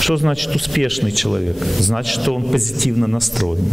Что значит успешный человек? Значит, что он позитивно настроен.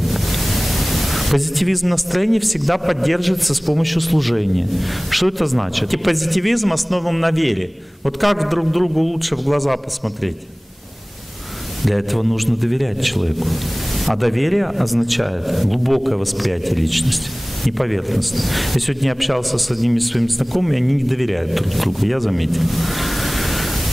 Позитивизм настроения всегда поддерживается с помощью служения. Что это значит? И позитивизм основан на вере. Вот как друг другу лучше в глаза посмотреть? Для этого нужно доверять человеку. А доверие означает глубокое восприятие личности, не поверхностное. Я сегодня общался с одними своими знакомыми, они не доверяют друг другу, я заметил.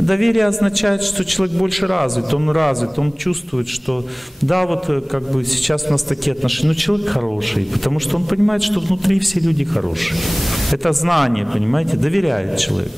Доверие означает, что человек больше развит, он развит, он чувствует, что да, вот э, как бы сейчас у нас такие отношения, но человек хороший, потому что он понимает, что внутри все люди хорошие. Это знание, понимаете, доверяет человек.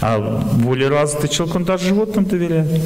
А более развитый человек, он даже животным доверяет.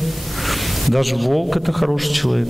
Даже волк это хороший человек.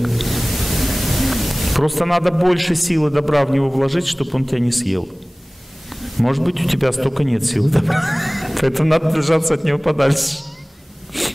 Просто надо больше силы добра в него вложить, чтобы он тебя не съел. Может быть, у тебя столько нет добра. Поэтому надо держаться от него подальше.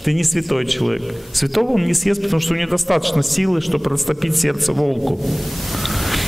Ты не святой человек. Святого он не съест, потому что у него недостаточно силы, чтобы растопить сердце волку.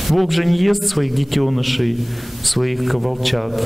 Волк же не ест своих детенышей, своих волчат.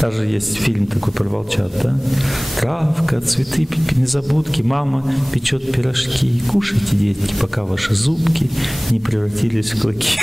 Даже есть фильм такой про волчат, да? Травка, цветы, незабудки, мама печет пирожки. Кушайте, детки, пока ваши зубки не превратились в клыки.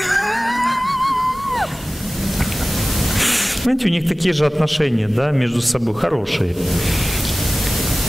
Знаете, у них такие же отношения, да, между собой, хорошие.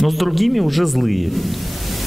Но с другими уже злые.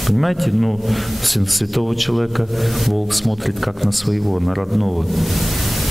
Понимаете, ну, сын святого человека, волк смотрит как на своего, на родного.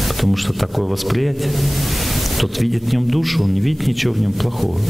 Потому что такое восприятие. Тот видит в нем душу, он не видит ничего в нем плохого.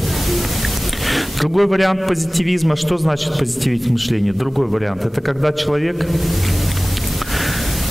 Другой вариант позитивизма. Что значит позитивизм мышления? Другой вариант. Это когда человек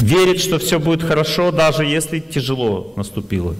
верит, что все будет хорошо, даже если тяжело наступило.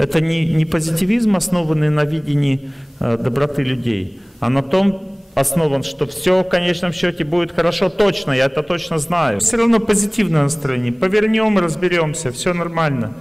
Это не, не позитивизм, основанный на видении э, доброты людей, а на том основан, что все в конечном счете будет хорошо точно, я это точно знаю. Все равно позитивное настроение. Повернем, разберемся, все нормально.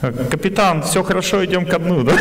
Капитан, все хорошо, идем ко дну, да?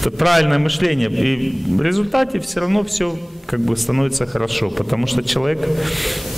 Это правильное мышление. И в результате все равно все как бы становится хорошо, потому что человек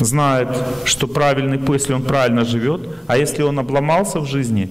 знает, что правильный путь, если он правильно живет, а если он обломался в жизни,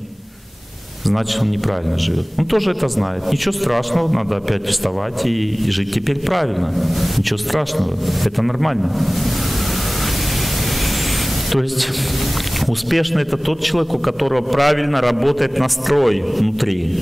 значит он неправильно живет. Он тоже это знает. Ничего страшного, надо опять вставать и, жить теперь правильно. Ничего страшного, это нормально. То есть Успешный это тот человек, у которого правильно работает настрой внутри.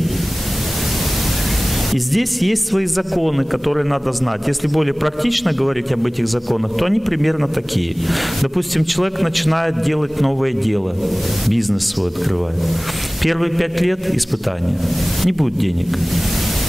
И здесь есть свои законы, которые надо знать. Если более практично говорить об этих законах, то они примерно такие. Допустим, человек начинает делать новое дело, бизнес свой открывает. Первые пять лет испытания, не будет денег.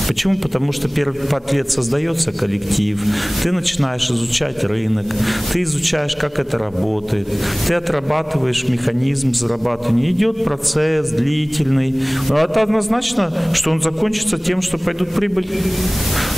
Почему? Потому что первые пять лет создается коллектив, ты начинаешь изучать рынок, ты изучаешь, как это работает, ты отрабатываешь механизм зарабатывания. Идет процесс длительный. Это однозначно, что он закончится тем, что пойдут прибыль.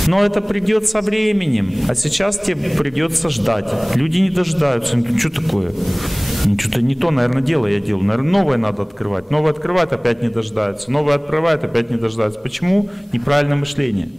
Но это придет со временем, а сейчас тебе придется ждать. Люди не дождаются. Ну, что такое? Ну, что-то не то, наверное, дело я делаю. Наверное, новое надо открывать. Новое открывает, опять не дождаются. Новое открывает, опять не дождаются. Почему? Неправильное мышление.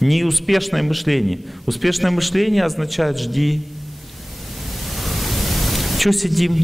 Неуспешное мышление. Успешное мышление означает «жди». Что сидим?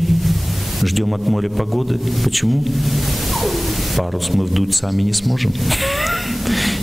Ждем от моря погоды. Почему? Парус мы вдуть сами не сможем.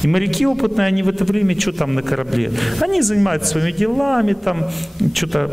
И моряки опытные, они в это время что там на корабле? Они занимаются своими делами, там что-то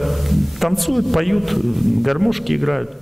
танцуют, поют, гармошки играют.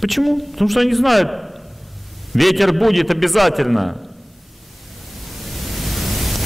Почему? Потому что они знают, ветер будет обязательно.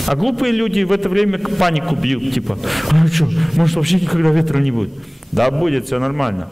А глупые люди в это время панику бьют, типа, а что, может вообще никогда ветра не будет? Да, будет, все нормально.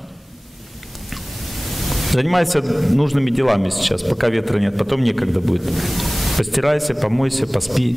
Занимайся нужными делами сейчас, пока ветра нет, потом некогда будет. Постирайся, помойся, поспи.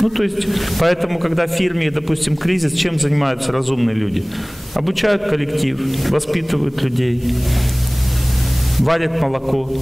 Ну, то есть, поэтому, когда в фирме, допустим, кризис, чем занимаются разумные люди? Обучают коллектив, воспитывают людей, варят молоко,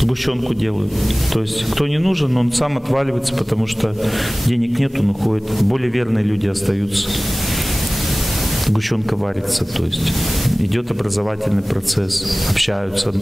сгущенку делают. То есть, кто не нужен, он сам отваливается, потому что денег нет, он уходит. Более верные люди остаются сгущенка варится, то есть идет образовательный процесс, общаются,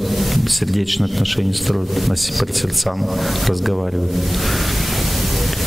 сердечные отношения строят, по сердцам разговаривают.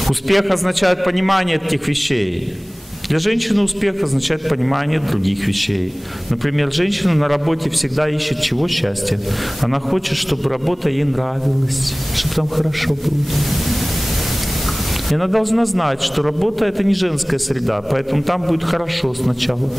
Успех означает понимание этих вещей. Для женщины успех означает понимание других вещей. Например, женщина на работе всегда ищет чего счастья. Она хочет, чтобы работа ей нравилась, чтобы там хорошо было. И она должна знать, что работа это не женская среда, поэтому там будет хорошо сначала.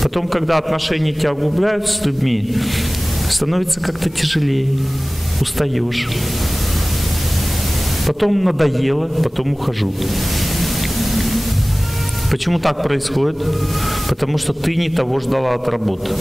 Потом, когда отношения тебя углубляются с людьми, становится как-то тяжелее, устаешь. Потом надоело, потом ухожу. Почему так происходит? Потому что ты не того ждала от работы.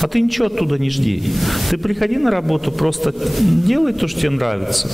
А ты ничего оттуда не жди. Ты приходи на работу, просто делай то, что тебе нравится.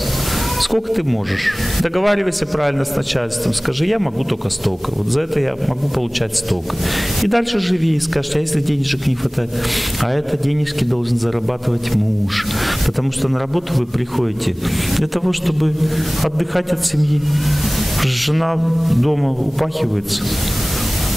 Сколько ты можешь? Договаривайся правильно с начальством. Скажи, я могу только столько. Вот за это я могу получать столько. И дальше живи и скажешь, а если денежек не хватает? А это денежки должен зарабатывать муж. Потому что на работу вы приходите для того, чтобы отдыхать от семьи. Жена дома упахивается.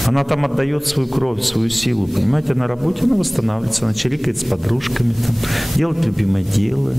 Она там отдает свою кровь, свою силу. Понимаете, на работе она восстанавливается, она чирикает с подружками, там, делает любимое дело,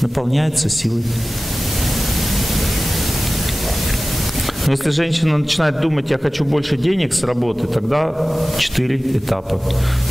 наполняется силой. Но если женщина начинает думать, я хочу больше денег с работы, тогда четыре этапа.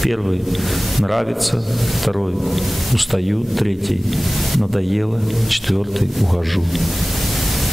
Первый – нравится, второй – устаю, третий – надоело, четвертый – ухожу.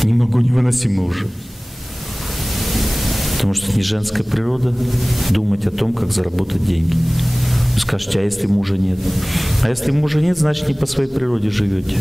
Не могу, невыносимо уже. Потому что не женская природа думать о том, как заработать деньги. Вы скажете, а если мужа нет? А если мужа нет, значит не по своей природе живете.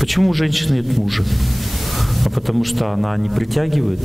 Почему у женщины нет мужа? А потому что она не притягивает.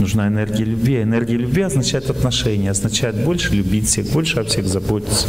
Нужна энергия любви. А энергия любви означает отношения, означает больше любить всех, больше о всех заботиться.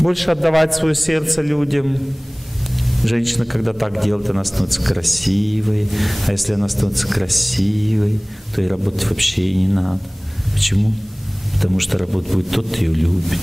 Больше отдавать свое сердце людям, Женщина, когда так делает, она становится красивой. А если она становится красивой, то и работать вообще не надо. Почему? Потому что работать будет тот, кто ее любит.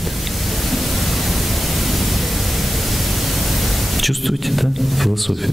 Чувствуете, да, философию?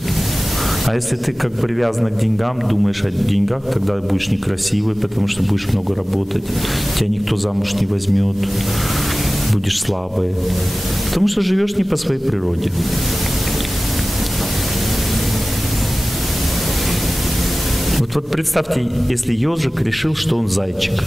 А если ты как привязана к деньгам, думаешь о деньгах, тогда будешь некрасивой, потому что будешь много работать, тебя никто замуж не возьмет, будешь слабой, потому что живешь не по своей природе. Вот, вот представьте, если ежик решил, что он зайчик.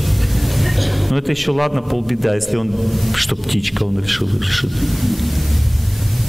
Ну это еще ладно, полбеда, если он, что птичка он решил, решил.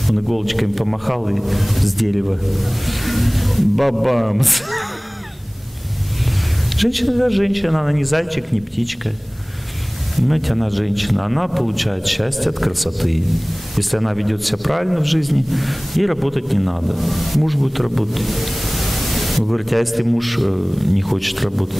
Он иголочками помахал и с дерева. Бабам! Женщина, да, женщина, она не зайчик, не птичка. Понимаете, она женщина, она получает счастье от красоты. Если она ведет себя правильно в жизни, ей работать не надо. Муж будет работать. Вы говорите, а если муж э, не хочет работать?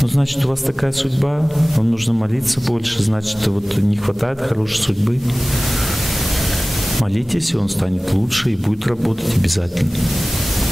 Ну, значит, у вас такая судьба, вам нужно молиться больше, значит, вот не хватает хорошей судьбы. Молитесь, и он станет лучше и будет работать обязательно.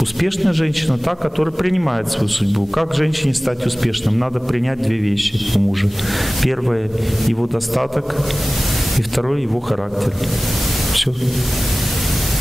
Успешная женщина та, которая принимает свою судьбу. Как женщине стать успешным? Надо принять две вещи у мужа. Первое – его достаток, и второе – его характер. Все.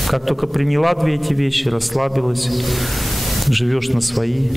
Как только приняла две эти вещи, расслабилась, живешь на свои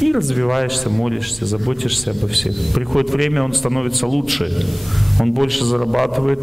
и развиваешься, молишься, заботишься обо всех. Приходит время, он становится лучше, он больше зарабатывает,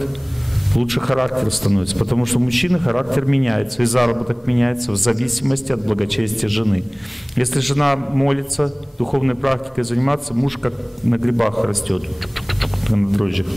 лучше характер становится, потому что у мужчины характер меняется, и заработок меняется в зависимости от благочестия жены. Если жена молится, духовной практикой заниматься, муж как на грибах растет, на дрожжах.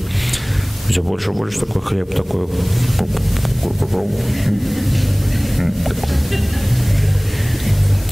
Все больше и больше такой хлеб, такой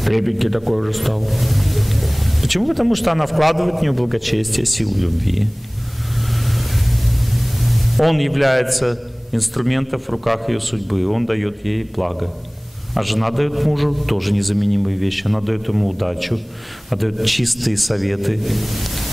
Ребенки такой уже стал. Почему? Потому что она вкладывает в нее благочестие, силу любви. Он является инструментом в руках ее судьбы, он дает ей благо. А жена дает мужу тоже незаменимые вещи. Она дает ему удачу, она дает чистые советы.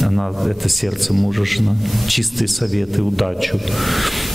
Она, это сердце мужа, жена. Чистые советы, удачу.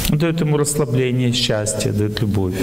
Она дает ему расслабление, счастье, дает любовь.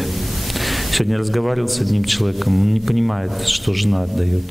Сегодня разговаривал с одним человеком, он не понимает, что жена отдает.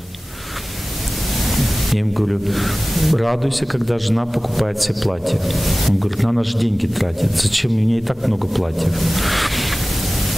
Я ему говорю, радуйся, когда жена покупает себе платье. Он говорит, она же деньги тратит. Зачем? У нее и так много платьев.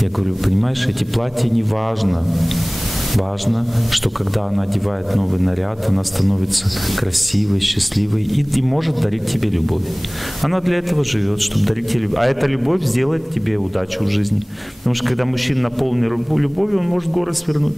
Я говорю, понимаешь, эти платья не важно. Важно, что когда она одевает новый наряд, она становится красивой, счастливой и, и может дарить тебе любовь. Она для этого живет, чтобы дарить тебе любовь. А эта любовь сделает тебе удачу в жизни. Потому что когда мужчина наполнен любовью, он может горы свернуть.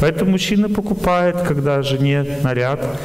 Поэтому мужчина покупает, когда жене наряд,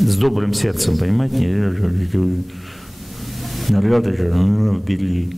С добрым сердцем, понимаете? Наряды же ну, бели,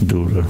дура.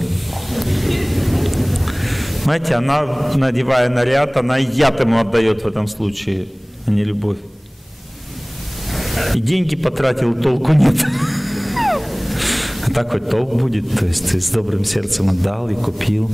Знаете, она, надевая наряд, она яд ему отдает в этом случае, а не любовь. И деньги потратил, толку нет. А так хоть толк будет, то есть ты с добрым сердцем отдал и купил,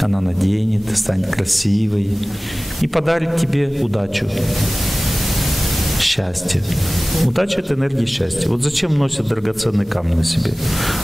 она наденет, станет красивой и подарит тебе удачу счастье. Удача — это энергия счастья. Вот зачем носят драгоценные камни на себе?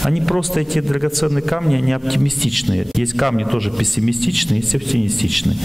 Они просто, эти драгоценные камни, они оптимистичные. Есть камни тоже пессимистичные, есть оптимистичные.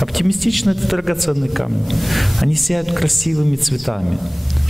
Оптимистичные — это драгоценные камни. Они сияют красивыми цветами.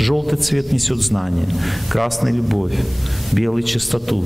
Желтый цвет несет знание, красный — любовь, белый — чистоту,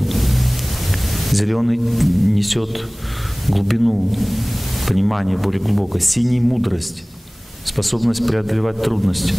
зеленый несет глубину, понимание более глубокое, синий — мудрость, способность преодолевать трудности.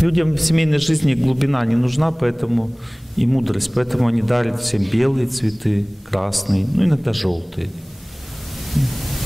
Людям в семейной жизни глубина не нужна, поэтому и мудрость, поэтому они дарят всем белые цветы, красные, ну иногда желтые.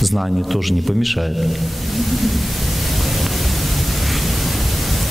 Знание тоже не помешает.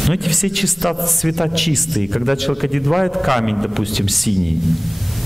Но эти все чиста, цвета чистые. Когда человек одевает камень, допустим, синий,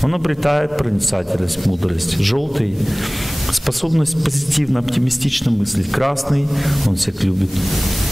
он обретает проницательность, мудрость. Желтый — способность позитивно, оптимистично мыслить. Красный — он всех любит,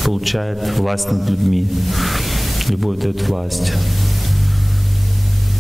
получает власть над людьми. Любовь дает власть.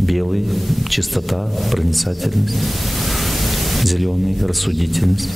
Белый — чистота, проницательность. Зеленый — рассудительность.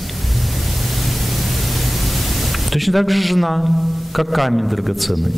Точно так же жена, как камень драгоценный.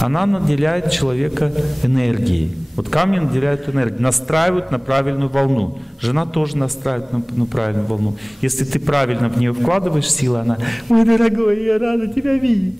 Она наделяет человека энергией. Вот камни наделяют энергией, настраивают на правильную волну. Жена тоже настраивает на, на правильную волну. Если ты правильно в нее вкладываешь силы, она, мой дорогой, я рада тебя видеть.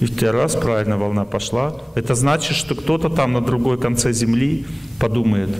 И у тебя раз, правильно волна пошла. Это значит, что кто-то там на другой конце земли подумает,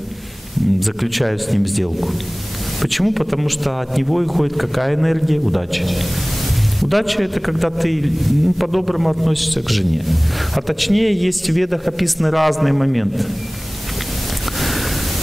заключаю с ним сделку. Почему? Потому что от него исходит какая энергия? Удача. Удача — это когда ты ну, по-доброму относишься к жене. А точнее, есть в ведах описаны разные моменты.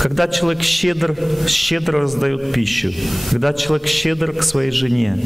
Когда человек щедр, щедро раздает пищу, когда человек щедр к своей жене,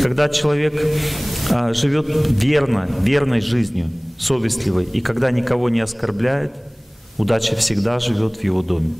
когда человек а, живет верно, верной жизнью, совестливой, и когда никого не оскорбляет, удача всегда живет в его доме.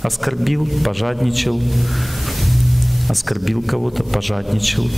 Оскорбил, пожадничал, оскорбил кого-то, пожадничал,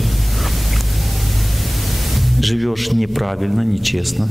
живешь неправильно, нечестно,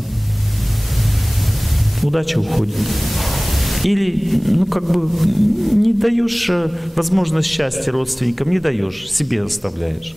удача уходит. Или, ну, как бы, не даешь э, возможность счастья родственникам, не даешь, себе оставляешь.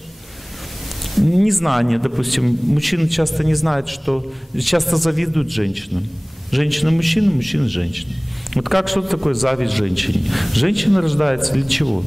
Незнание, допустим, мужчины часто не знают, что часто завидуют женщинам. Женщина мужчина, мужчина женщина. Вот как что такое зависть женщине? Женщина рождается для чего?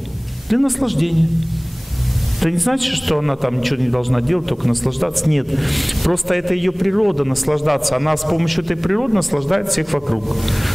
Для наслаждения. Это не значит, что она там ничего не должна делать, только наслаждаться. Нет. Просто это ее природа наслаждаться. Она с помощью этой природы наслаждает всех вокруг.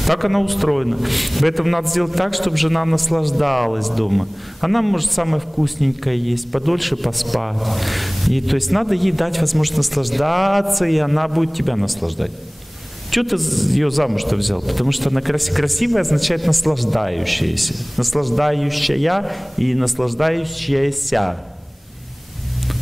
Так она устроена. Поэтому надо сделать так, чтобы жена наслаждалась дома. Она может самое вкусненькое есть, подольше поспать. И, то есть надо ей дать возможность наслаждаться, и она будет тебя наслаждать. Чего ты ее замуж-то взял? Потому что она красивая. Красивая означает наслаждающаяся. Наслаждающая и наслаждающаяся.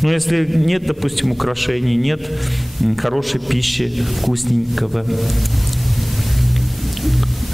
Но если нет, допустим, украшений, нет хорошей пищи, вкусненького,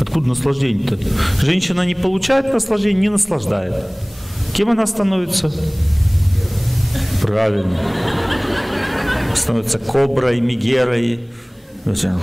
откуда наслаждение-то? Женщина не получает наслаждение, не наслаждает. Кем она становится? Правильно. Становится коброй, мегерой. Почему?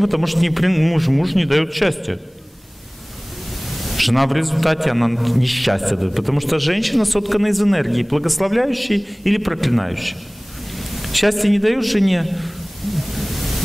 Потому что не, муж, муж не дает счастья. Жена в результате, она несчастье дает, потому что женщина соткана из энергии, благословляющей или проклинающей. Счастье не даешь жене,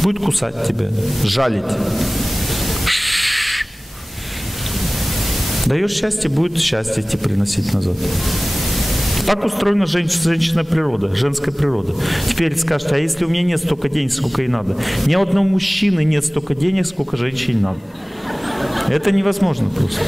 будет кусать тебя, жалить. Даешь счастье, будет счастье тебе приносить назад. Так устроена женщина, женщина природа, женская природа. Теперь скажете, а если у меня нет столько денег, сколько ей надо? Ни одного мужчины нет столько денег, сколько женщине надо. Это невозможно просто.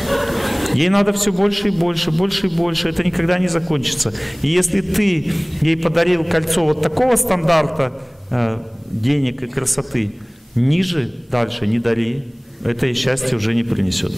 Ей надо все больше и больше, больше и больше. Это никогда не закончится. И если ты ей подарил кольцо вот такого стандарта э, денег и красоты, ниже, дальше не дари, это и счастье уже не принесет.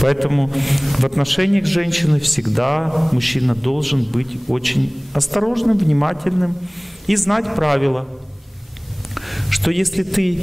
Поэтому в отношениях с женщиной всегда мужчина должен быть очень осторожным, внимательным и знать правила – что если ты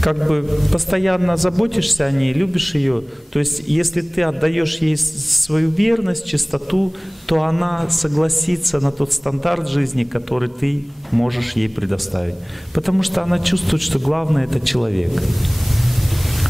как бы постоянно заботишься о ней, любишь ее, то есть если ты отдаешь ей свою верность, чистоту, то она согласится на тот стандарт жизни, который ты можешь ей предоставить. Потому что она чувствует, что главное это человек.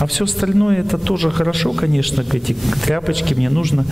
А все остальное это тоже хорошо, конечно, эти тряпочки мне нужно.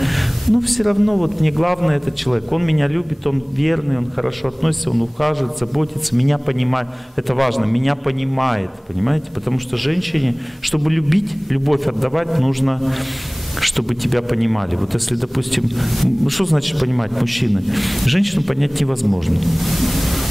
Но все равно вот мне главное этот человек. Он меня любит, он верный, он хорошо относится, он ухаживает, заботится, меня понимает. Это важно, меня понимает, понимаете? Потому что женщине, чтобы любить, любовь отдавать, нужно чтобы тебя понимали. Вот если, допустим, что значит понимать мужчины? Женщину понять невозможно.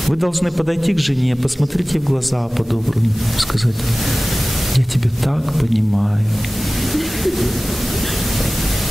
Вы должны подойти к жене, посмотреть ей в глаза по-доброму, сказать, тебя так понимаю.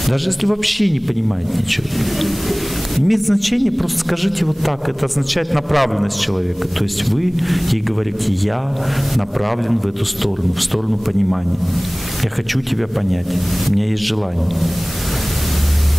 Даже если вообще не понимает ничего. Имеет значение, просто скажите вот так. Это означает направленность человека. То есть вы ей говорите, я направлен в эту сторону, в сторону понимания. Я хочу тебя понять. У меня есть желание.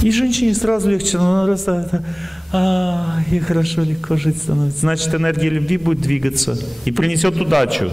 И женщине сразу легче, но она раз это, а, и хорошо, легко жить становится. Значит, энергия любви будет двигаться и принесет удачу.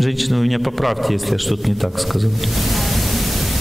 Женщина, вы меня поправьте, если я что-то не так сказал.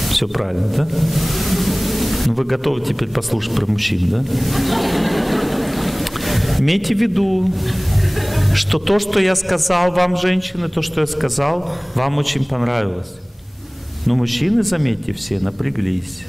Все правильно, да? Ну вы готовы теперь послушать про мужчин, да? Имейте в виду, что то, что я сказал вам, женщины, то, что я сказал, вам очень понравилось. Но мужчины, заметьте, все напряглись.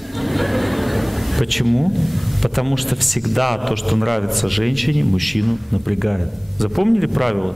Почему? Потому что всегда то, что нравится женщине, мужчину напрягает. Запомнили правило?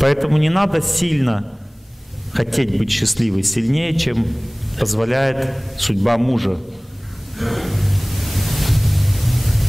Поэтому не надо сильно хотеть быть счастливой, сильнее, чем позволяет судьба мужа.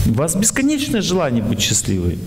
У вас бесконечное желание быть счастливой.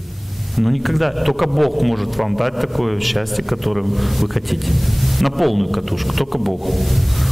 Но никогда, только Бог может вам дать такое счастье, которым вы хотите. На полную катушку, только Бог.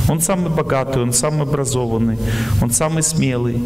Он самый богатый, Он самый образованный, Он самый смелый,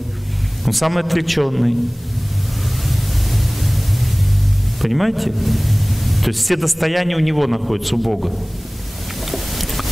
Он самый отреченный. Понимаете? То есть все достояния у него находятся, у Бога.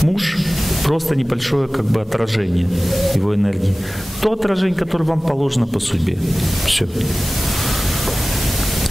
Муж просто небольшое как бы отражение его энергии. То отражение, которое вам положено по судьбе. Все.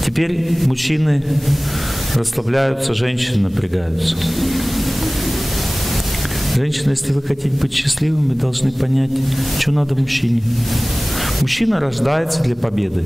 Теперь мужчины расслабляются, женщины напрягаются. Женщина, если вы хотите быть счастливыми, должны понять, что надо мужчине. Мужчина рождается для победы.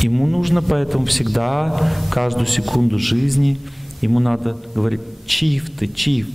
Ему нужно поэтому всегда, каждую секунду жизни, ему надо говорить, чиф ты, чиф.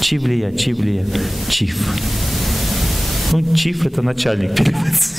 Чивлия, чивлия, чиф. Ну, чиф это начальник переводится.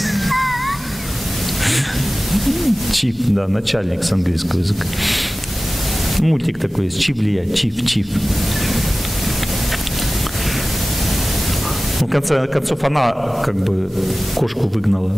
Чиф, да, начальник с английского языка. Мультик такой есть, чивлия, чиф, чиф. В конце концов, она как бы кошку выгнала,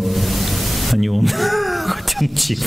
а не он тип.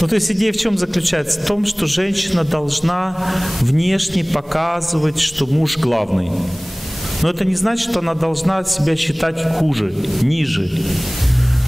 Ну, то есть идея в чем заключается? В том, что женщина должна внешне показывать, что муж главный. Но это не значит, что она должна себя считать хуже, ниже.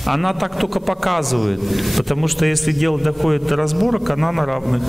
Она так только показывает, потому что если дело доходит до разборок, она на равных.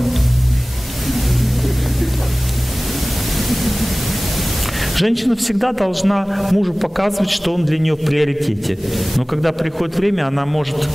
Женщина всегда должна мужу показывать, что он для нее в приоритете. Но когда приходит время, она может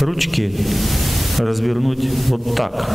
ручки развернуть вот так.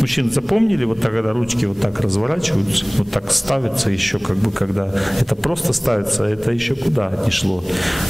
Мужчины запомнили, вот так, когда ручки вот так разворачиваются, вот так ставятся еще, как бы, когда это просто ставится, это еще куда не шло.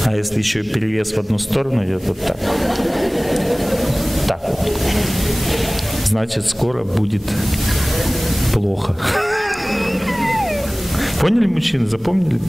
А если еще перевес в одну сторону идет вот так. Так вот. Значит, скоро будет плохо. Поняли, мужчины, запомнили?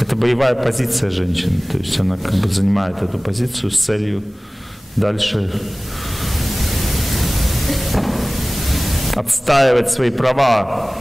Это боевая позиция женщины. То есть она как бы занимает эту позицию с целью дальше отстаивать свои права.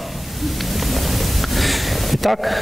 Итак,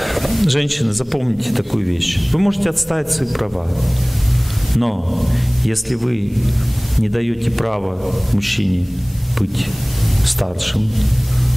женщины, запомните такую вещь. Вы можете отстаивать свои права. Но если вы не даете права мужчине быть старшим,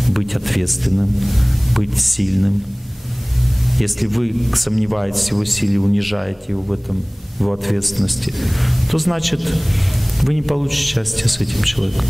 быть ответственным, быть сильным. Если вы сомневаетесь в его силе, унижаете его в этом, в его ответственности, то значит, вы не получите счастья с этим человеком.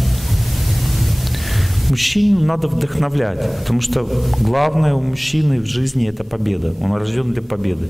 Мужчину надо вдохновлять, потому что главное у мужчины в жизни это победа. Он рожден для победы.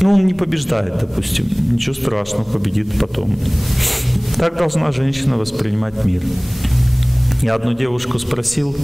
Но он не побеждает, допустим. Ничего страшного, победит потом. Так должна женщина воспринимать мир. Я одну девушку спросил,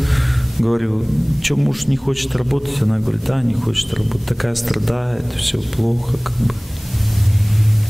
говорю, что муж не хочет работать? Она говорит, да, не хочет работать, такая страдает, все плохо, как бы.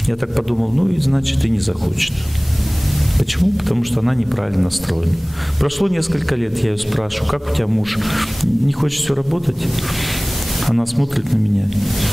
Я так подумал, ну и значит и не захочет. Почему? Потому что она неправильно настроена. Прошло несколько лет, я ее спрашиваю, как у тебя муж? Не хочет все работать? Она смотрит на меня.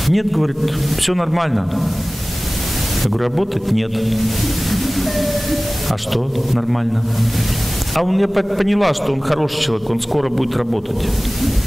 Нет, говорит, все нормально. Я говорю, работать? Нет. А что нормально? А он, я поняла, что он хороший человек, он скоро будет работать.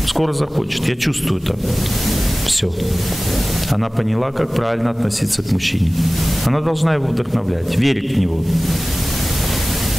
Скоро захочет. Я чувствую это. Все. Она поняла, как правильно относиться к мужчине. Она должна его вдохновлять, верить в него.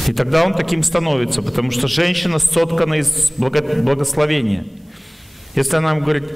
И тогда он таким становится, потому что женщина соткана из благословения. Если она ему говорит,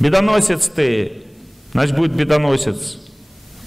бедоносец ты, значит будет бедоносец.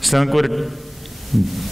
Если она говорит,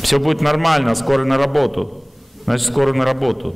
все будет нормально, скоро на работу, значит скоро на работу.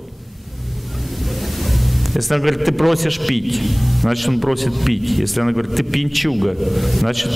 Если она говорит, ты просишь пить, значит он просит пить. Если она говорит, ты пинчуга, значит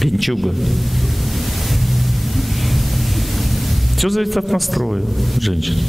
пинчуга. Все зависит от настроя женщины.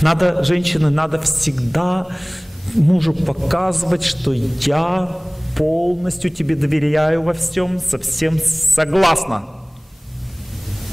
Надо, женщины, надо всегда мужу показывать, что я полностью тебе доверяю во всем, совсем согласна.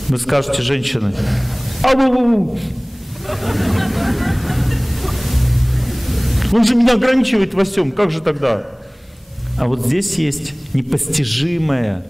Вы скажете, женщины, а -бу -бу. Он же меня ограничивает во всем, как же тогда? А вот здесь есть непостижимая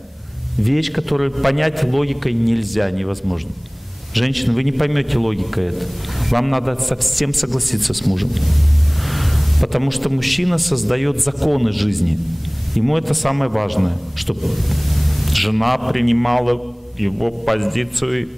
вещь, которую понять логикой нельзя, невозможно. Женщины, вы не поймете логикой это. Вам надо совсем согласиться с мужем. Потому что мужчина создает законы жизни. Ему это самое важное, чтобы жена принимала его позицию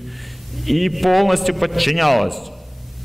и полностью подчинялась.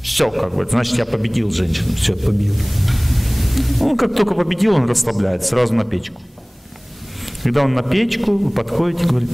Все как бы, значит, я победил женщину, все, победил. Он как только победил, он расслабляется, сразу на печку. Когда он на печку, вы подходите, говорите,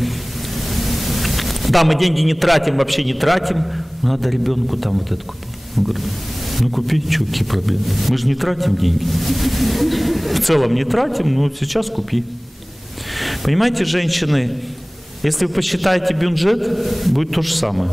да, мы деньги не тратим, вообще не тратим, надо ребенку там вот это купить. Он говорит, ну купи, что, какие проблемы? Мы же не тратим деньги. В целом не тратим, но сейчас купи. Понимаете, женщины, если вы посчитаете бюджет, будет то же самое.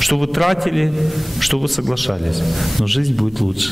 Что вы тратили, что вы соглашались. Но жизнь будет лучше.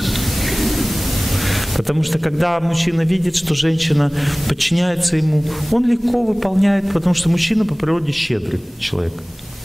Потому что когда мужчина видит, что женщина подчиняется ему, он легко выполняет, потому что мужчина по природе щедрый человек.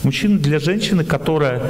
Мужчина для женщины, которая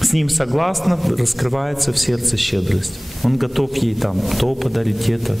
с ним согласна, раскрывается в сердце щедрость. Он готов ей там то подарить, это.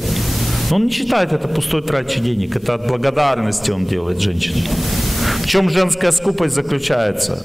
Но он не считает это пустой трачей денег. Это от благодарности он делает женщине. В чем женская скупость заключается?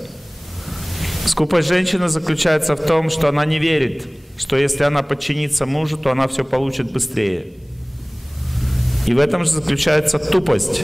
Скупость женщины заключается в том, что она не верит, что если она подчинится мужу, то она все получит быстрее. И в этом же заключается тупость.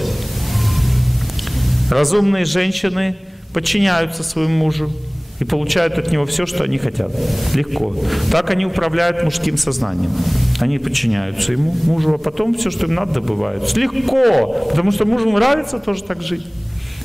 Разумные женщины подчиняются своему мужу и получают от него все, что они хотят. Легко. Так они управляют мужским сознанием. Они подчиняются ему, мужу, а потом все, что им надо, добывают. Легко, потому что мужу нравится тоже так жить.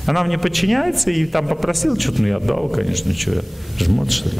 Она мне подчиняется и там попросил что-то, ну я отдал, конечно, что я жмот, что ли.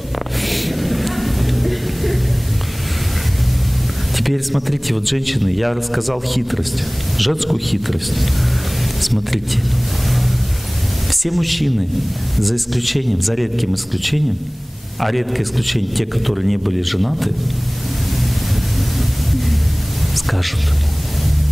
Теперь смотрите, вот женщины, я рассказал хитрость, женскую хитрость. Смотрите, все мужчины, за исключением, за редким исключением, а редкое исключение те, которые не были женаты, скажут,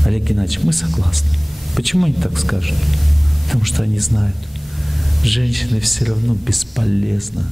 Олег Геннадьевич, мы согласны. Почему они так скажут? Потому что они знают, женщины все равно бесполезно.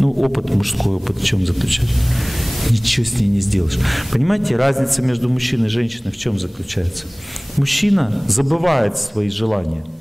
Ну, опыт, мужской опыт в чем заключается? Ничего с ней не сделаешь. Понимаете, разница между мужчиной и женщиной в чем заключается? Мужчина забывает свои желания –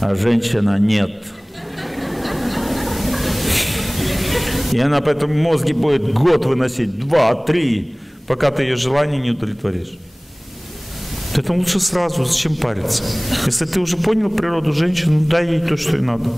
а женщина нет. И она по этому мозге будет год выносить, два, три, пока ты ее желание не удовлетворишь. Поэтому лучше сразу, зачем париться? Если ты уже понял природу женщины, ну дай ей то, что ей надо.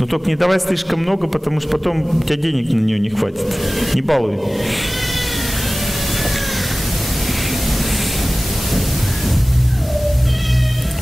Но только не давай слишком много, потому что потом у тебя денег на нее не хватит. Не балуй.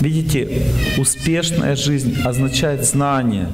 Видите, успешная жизнь означает знание.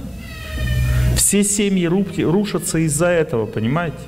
Все семьи рушатся из-за этого, понимаете?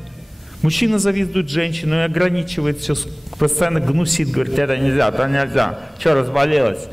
Мужчина завидует женщину и ограничивает все, постоянно гнусит, говорит, это нельзя, это нельзя. Что разболелась?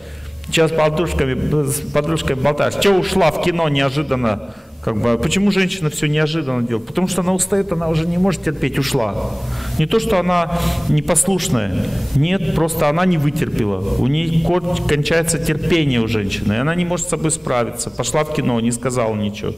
Сейчас с подружками, с подружкой болтаешь. Что ушла в кино неожиданно? Как бы, почему женщина все неожиданно делает? Потому что она устает, она уже не может терпеть, ушла. Не то, что она непослушная. Нет, просто она не вытерпела. У нее кончается терпение у женщины, и она не может с собой справиться. Пошла в кино, не сказала ничего.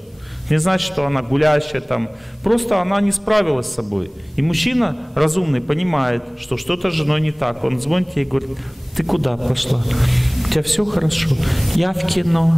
Не значит, что она гулящая там. Просто она не справилась с собой. И мужчина разумный понимает, что что-то с женой не так. Он звонит ей и говорит, ты куда пошла? У тебя все хорошо? Я в кино.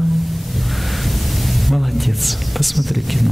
Молодец, посмотри кино.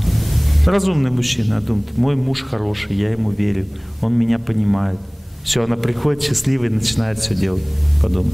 Разумный мужчина думает, мой муж хороший, я ему верю, он меня понимает. Все, она приходит счастливая и начинает все делать по дому.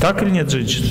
Так или нет, женщина?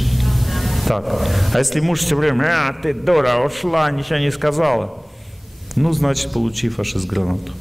Так. А если муж все время, а, ты дура, ушла, ничего не сказала. Ну, значит, получи фашист гранату.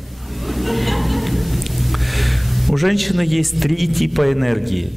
У женщины есть три типа энергии.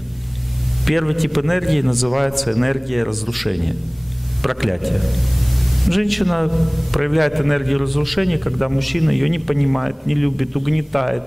Первый тип энергии называется энергия разрушения, проклятие. Женщина проявляет энергию разрушения, когда мужчина ее не понимает, не любит, угнетает,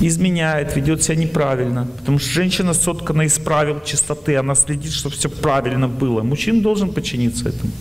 изменяет, ведет себя неправильно. Потому что женщина соткана из правил чистоты, она следит, чтобы все правильно было. Мужчина должен подчиниться этому.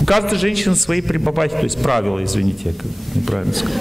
У каждой женщины свои прибабахи, то есть правила, извините, я неправильно сказал.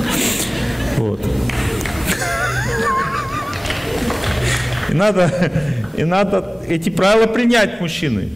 Вот. И надо, и надо эти правила принять мужчины.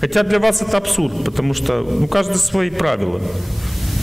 Хотя для вас это абсурд, потому что ну, каждый свои правила.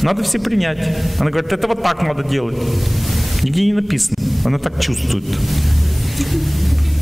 Надо все принять. Она говорит, это вот так надо делать. Нигде не написано. Она так чувствует.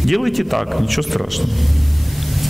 Делайте так, ничего страшного.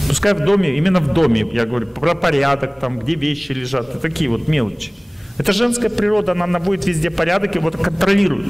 Пускай в доме, именно в доме, я говорю, про порядок, там, где вещи лежат, и такие вот мелочи. Это женская природа, она наводит везде порядок и вот контролирует.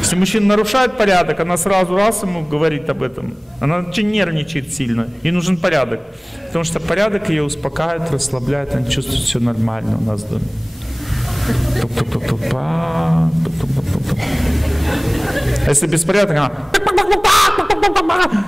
Если мужчина нарушает порядок, она сразу раз ему говорит об этом. Она очень нервничает сильно. Ей нужен порядок. Потому что порядок ее успокаивает, расслабляет, она чувствует все нормально у нас в доме. А если беспорядок, она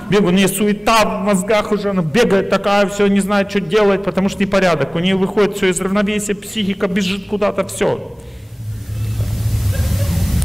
бегает, у нее суета в мозгах уже, она бегает такая, все, не знает, что делать, потому что непорядок. У нее выходит все из равновесия, психика бежит куда-то, все.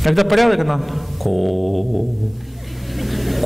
Когда порядок, она ко,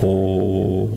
ко,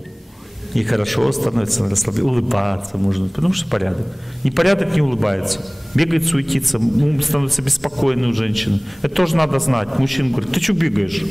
и хорошо становится, расслабляется, улыбаться можно, потому что порядок. Непорядок не улыбается. Бегает, суетится, ум становится беспокойный у женщины. Это тоже надо знать. Мужчина говорит, ты что бегаешь?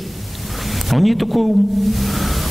А у нее такой ум.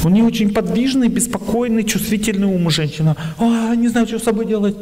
У нее очень подвижный, беспокойный, чувствительный ум у женщины. А, не знаю, что с собой делать.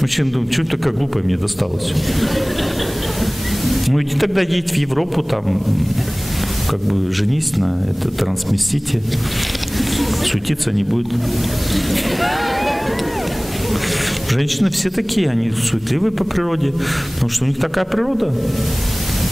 Мужчина думает, что такая глупая мне досталась. Ну иди тогда едь в Европу, там, как бы женись на это трансместите. Суетиться не будет. Женщины все такие, они суетливые по природе, потому что у них такая природа.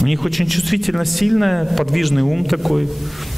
У них очень чувствительно сильная, подвижный ум такой,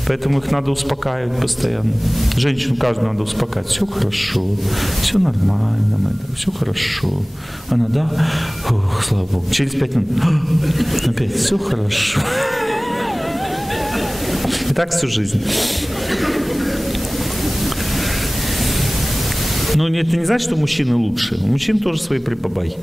поэтому их надо успокаивать постоянно. Женщину каждую надо успокаивать. Все хорошо, все нормально, это, все хорошо. Она, да, Ох, слава Богу. Через пять минут, опять, все хорошо. И так всю жизнь. Но ну, это не значит, что мужчины лучше. У мужчин тоже свои прибабай.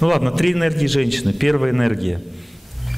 Ну ладно, три энергии женщины. Первая энергия.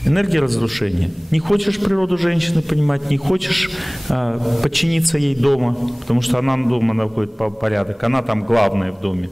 Энергия разрушения. Не хочешь природу женщины понимать, не хочешь э, подчиниться ей дома, потому что она дома находит порядок, она там главная в доме.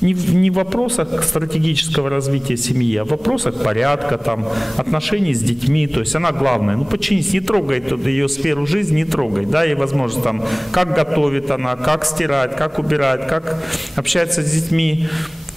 Не в, не в вопросах стратегического развития семьи, а в вопросах порядка, там, отношений с детьми. То есть она главная. Ну, подчинись, не трогай туда ее сферу жизни, не трогай. Да, ей возможно там, как готовит она, как стирать, как убирать, как общается с детьми.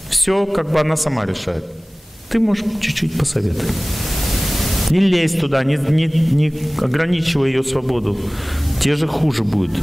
Все как бы она сама решает. Ты можешь чуть-чуть посоветовать. Не лезь туда, не, не, не ограничивай ее свободу. Те же хуже будет.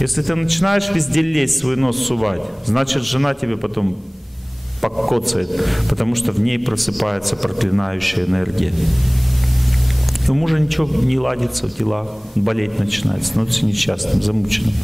Если ты начинаешь везде лезть, свой нос сувать, значит жена тебе потом покоцает, потому что в ней просыпается проклинающая энергия. И у мужа ничего не ладится в делах, болеть начинает, становится несчастным, замученным.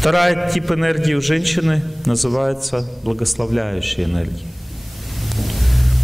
Вторая тип энергии у женщины называется благословляющая энергия.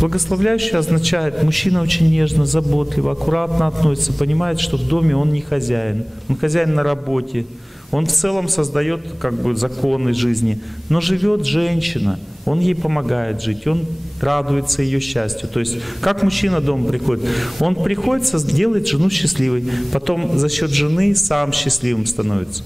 Благословляющий означает, мужчина очень нежно, заботливо, аккуратно относится, понимает, что в доме он не хозяин. Он хозяин на работе, Он в целом создает как бы законы жизни. Но живет женщина, он ей помогает жить, он радуется ее счастью. То есть, как мужчина дома приходит? Он приходит, делает жену счастливой, потом за счет жены сам счастливым становится.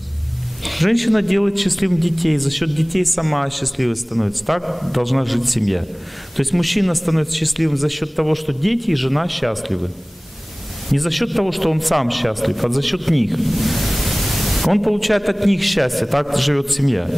Женщина делает счастливым детей, за счет детей сама счастливой становится. Так должна жить семья. То есть мужчина становится счастливым за счет того, что дети и жена счастливы. Не за счет того, что он сам счастлив, а за счет них. Он получает от них счастье, так живет семья.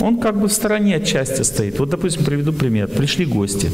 Он как бы в стороне от счастья стоит. Вот, допустим, приведу пример. Пришли гости.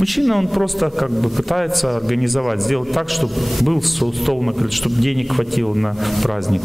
Мужчина, он просто как бы пытается организовать, сделать так, чтобы был стол накрыт, чтобы денег хватило на праздник.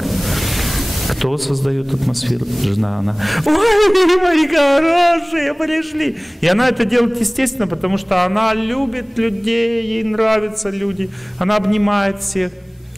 Кто создает атмосферу? Жена, она. Ой, мои хорошие, пришли. И она это делает естественно, потому что она любит людей, ей нравятся люди. Она обнимает всех.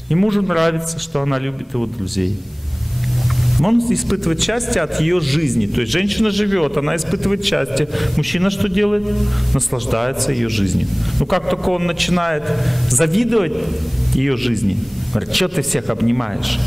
И мужу нравится, что она любит его друзей. Он испытывает счастье от ее жизни. То есть женщина живет, она испытывает счастье. Мужчина что делает? Наслаждается ее жизнью. Ну как только он начинает завидовать ее жизни, говорит, что ты всех обнимаешь?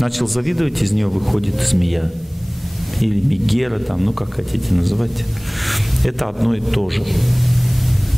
Начал завидовать, из нее выходит змея. Или Мегера, там, ну как хотите называть. Это одно и то же.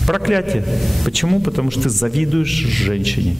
Проклятие. Почему? Потому что ты завидуешь женщине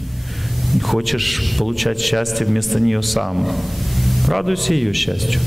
хочешь получать счастье вместо нее сам. Радуйся ее счастью.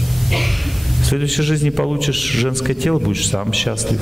В следующей жизни получишь женское тело, будешь сам счастлив.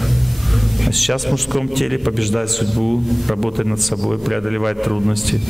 А сейчас в мужском теле побеждай судьбу, работай над собой, преодолевай трудности.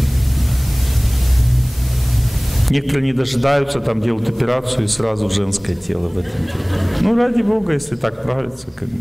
Некоторые не дожидаются, там делают операцию и сразу в женское тело в этом деле. Ну, ради Бога, если так нравится. Как бы.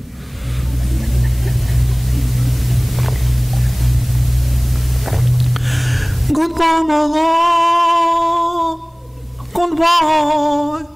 Goodbye, my love. Goodbye.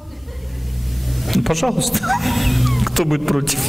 Ну, пожалуйста. Кто будет против?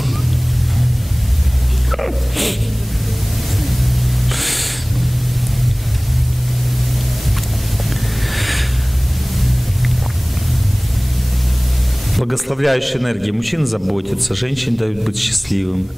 Благословляющая энергия. Мужчины заботятся, женщины дают быть счастливым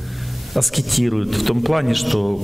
аскетирует в том плане, что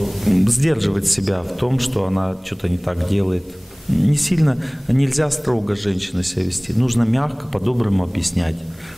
сдерживает себя в том, что она что-то не так делает. Не сильно, нельзя строго женщины себя вести. Нужно мягко, по-доброму объяснять.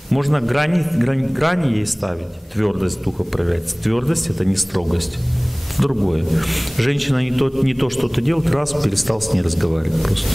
Можно грани, грани, грани ей ставить, твердость духа проявлять. Твердость — это не строгость. Другое. Женщина не то, не то что-то делает, раз перестал с ней разговаривать просто.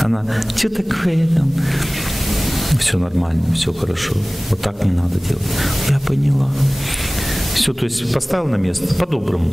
Она, что такое там? Все нормально, все хорошо. Вот так не надо делать. Я поняла. Все, то есть поставил на место по-доброму.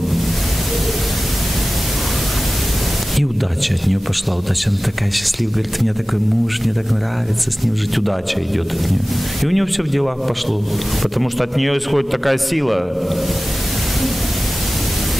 И удача от нее пошла. Удача, она такая счастливая. Говорит, у такой муж, мне так нравится с ним жить. Удача идет от нее. И у нее все в делах пошло. Потому что от нее исходит такая сила.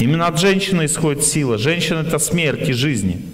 Именно от женщины исходит сила. Женщина — это смерть и жизни.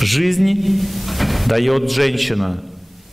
Жизни дает женщина.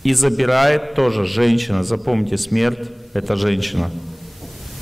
И забирает тоже женщина. Запомните, смерть — это женщина.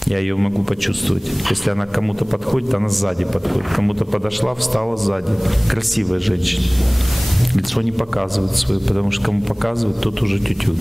Я ее могу почувствовать. Если она кому-то подходит, она сзади подходит. Кому-то подошла, встала сзади. Красивая женщина. Лицо не показывает свое, потому что кому показывает, тот уже тютю.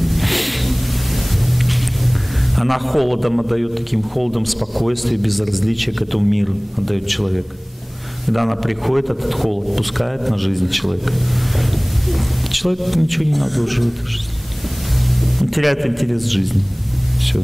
Она холодом отдает, таким холодом спокойствия, безразличия к этому миру отдает человек. Когда она приходит, этот холод пускает на жизнь человека. Человеку ничего не надо уже в этой жизни. Он теряет интерес к жизни. Все.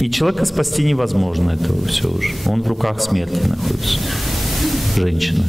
И человека спасти невозможно этого все уже. Он в руках смерти находится. Женщина.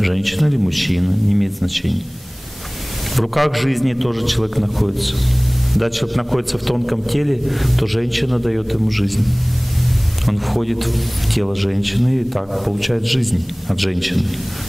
Женщина или мужчина, не имеет значения. В руках жизни тоже человек находится. Когда человек находится в тонком теле, то женщина дает ему жизнь. Он входит в тело женщины и так получает жизнь от женщины.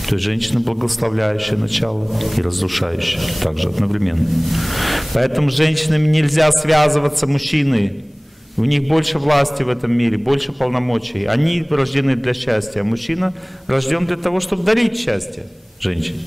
То есть женщина благословляющая начало и разрушающая также одновременно. Поэтому с женщинами нельзя связываться мужчины. У них больше власти в этом мире, больше полномочий. Они рождены для счастья, мужчина рожден для того, чтобы дарить счастье женщине.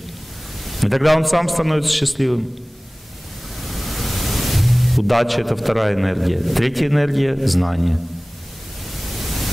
И тогда он сам становится счастливым. Удача — это вторая энергия. Третья энергия — знание.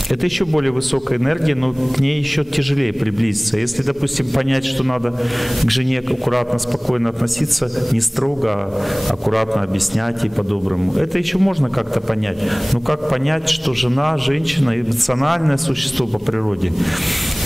Это еще более высокая энергия, но к ней еще тяжелее приблизиться. Если, допустим, понять, что надо к жене аккуратно, спокойно относиться, не строго, а аккуратно объяснять и по-доброму, это еще можно как-то понять. Но как понять, что жена, женщина, эмоциональное существо по природе,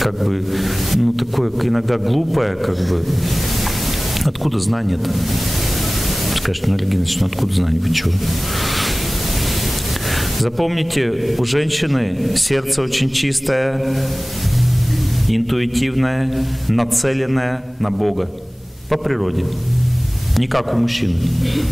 как бы, ну, такое иногда глупое, как бы, откуда знание-то? Скажешь, ну, Олег ну откуда знание? Вы чего? Запомните, у женщины сердце очень чистое, интуитивное, нацеленное на Бога по природе. Не как у мужчины.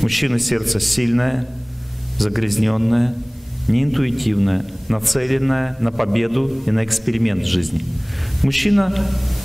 Мужчины сердце сильное, загрязненное, неинтуитивное, нацеленное на победу и на эксперимент в жизни. Мужчина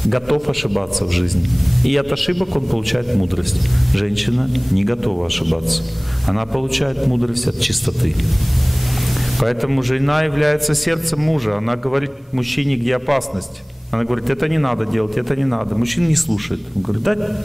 готов ошибаться в жизни. И от ошибок он получает мудрость. Женщина не готова ошибаться. Она получает мудрость от чистоты. Поэтому жена является сердцем мужа. Она говорит мужчине, где опасность. Она говорит, это не надо делать, это не надо. Мужчина не слушает. Он говорит, да,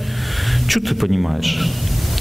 что ты понимаешь?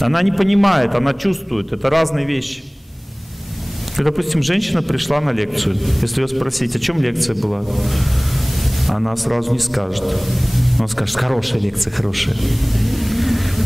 Она не понимает, она чувствует. Это разные вещи. И, допустим, женщина пришла на лекцию. Если ее спросить, о чем лекция была, она сразу не скажет. Она скажет, хорошая лекция, хорошая.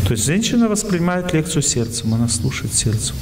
То есть женщина воспринимает лекцию сердцем, она слушает сердцем.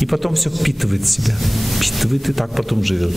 И потом все впитывает в себя. Впитывает и так потом живет.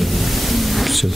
Все.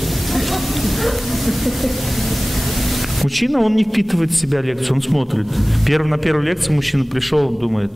Мужчина, он не впитывает в себя лекцию, он смотрит. Перв, на первую лекцию мужчина пришел, он думает,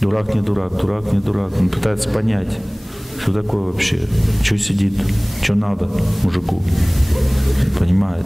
дурак не дурак, дурак не дурак. Он пытается понять, что такое вообще, что сидит, что надо мужику. Понимает.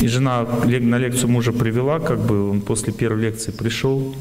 И жена на лекцию мужа привела, как бы он после первой лекции пришел,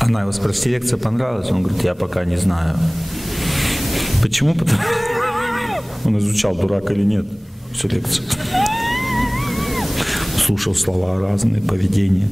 она его спросила, лекция понравилась? Он говорит, я пока не знаю. Почему? Потому он изучал, дурак или нет, всю лекцию. Слушал слова разные, поведение.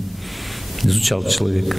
Изучал человека.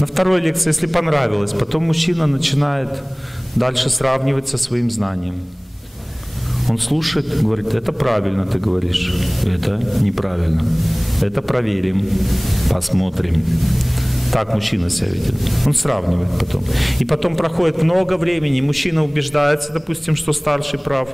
На второй лекции, если понравилось, потом мужчина начинает дальше сравнивать со своим знанием. Он слушает, говорит, это правильно ты говоришь, это неправильно. Это проверим, посмотрим. Так мужчина себя ведет. Он сравнивает потом. И потом проходит много времени, мужчина убеждается, допустим, что старший прав.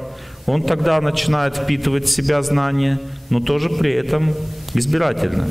Он тогда начинает впитывать в себя знания, но тоже при этом избирательно.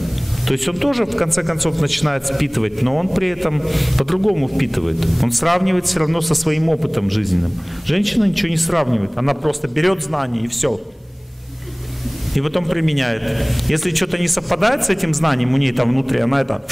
То есть он тоже в конце концов начинает впитывать, но он при этом по-другому впитывает. Он сравнивает все равно со своим опытом жизненным. Женщина ничего не сравнивает, она просто берет знания и все. И потом применяет. Если что-то не совпадает с этим знанием у нее там внутри, она это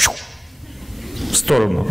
в сторону.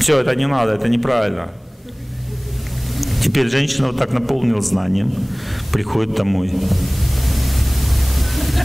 Все, это не надо, это неправильно. Теперь женщина вот так наполнила знанием, приходит домой.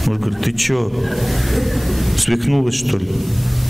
Муж говорит, ты что, свихнулась что ли?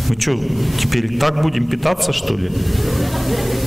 Мы что, теперь так будем питаться что ли?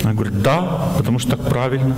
Она говорит, да, потому что так правильно.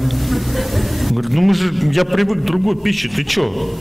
Он говорит, ну мы же, я привык к другой пище, ты что?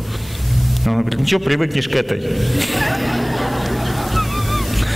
Она говорит, ничего, привыкнешь к этой.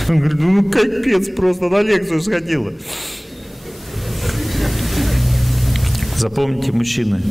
Он говорит, ну капец, просто на лекцию сходила. Запомните, мужчины,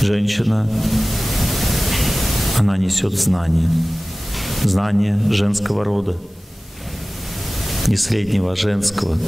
женщина, она несет знание. Знание женского рода. Не среднего, а женского.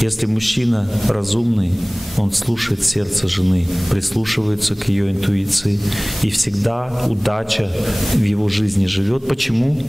Если мужчина разумный, он слушает сердце жены, прислушивается к ее интуиции, и всегда удача в его жизни живет. Почему?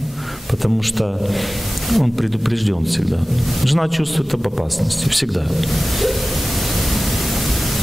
Потому что он предупрежден всегда. Жена чувствует об опасности всегда.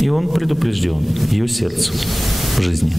И он предупрежден, ее сердце в жизни.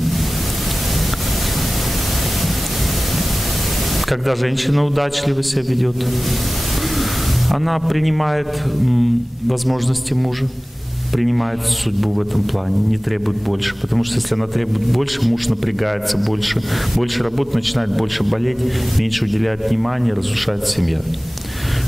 Когда женщина удачливо себя ведет, она принимает возможности мужа, принимает судьбу в этом плане, не требует больше. Потому что если она требует больше, муж напрягается больше, больше работы, начинает больше болеть, меньше уделяет внимания, разрушает семья.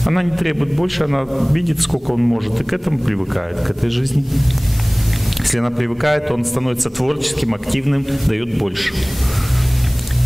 Она не требует больше, она видит, сколько он может, и к этому привыкает, к этой жизни. Если она привыкает, он становится творческим, активным, дает больше.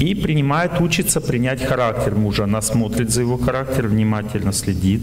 И принимает, учится принять характер мужа. Она смотрит за его характер, внимательно следит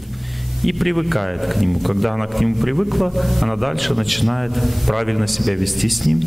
и привыкает к нему. Когда она к нему привыкла, она дальше начинает правильно себя вести с ним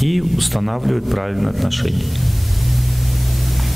и устанавливает правильные отношения.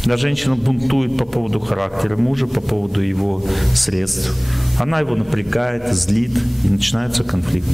Когда женщина бунтует по поводу характера мужа, по поводу его средств, она его напрягает, злит, и начинается конфликт.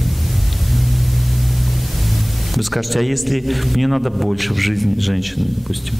Вы скажете, а если мне надо больше в жизни женщины, допустим?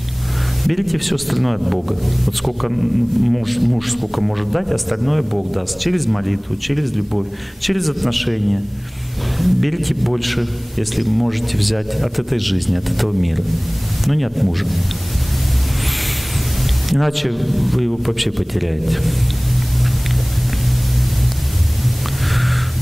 Берите все остальное от Бога. Вот сколько муж, муж сколько может дать, остальное Бог даст. Через молитву, через любовь, через отношения. Берите больше, если можете взять от этой жизни, от этого мира, но не от мужа. Иначе вы его вообще потеряете.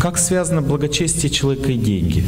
Как связано благочестие человека и деньги?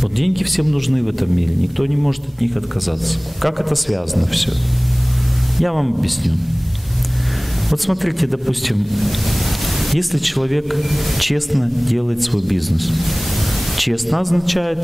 Вот деньги всем нужны в этом мире, никто не может от них отказаться. Как это связано все? Я вам объясню. Вот смотрите, допустим, если человек честно делает свой бизнес, честно означает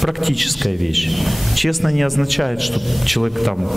практическая вещь. Честно не означает, что человек там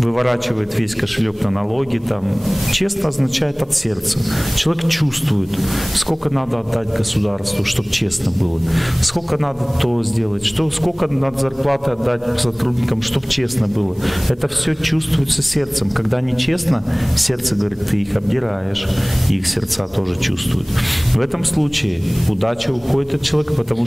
выворачивает весь кошелек на налоги, там, честно означает от сердца. Человек чувствует, сколько надо отдать государству, чтобы честно было, сколько надо то сделать, что, сколько надо зарплаты отдать сотрудникам, чтобы честно было. Это все чувствуется сердцем. Когда нечестно, сердце говорит, ты их обдираешь, и их сердца тоже чувствуют. В этом случае удача уходит от человека, потому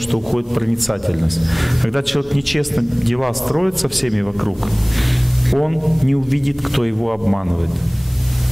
что уходит проницательность. Когда человек нечестно дела строит всеми вокруг, он не увидит, кто его обманывает.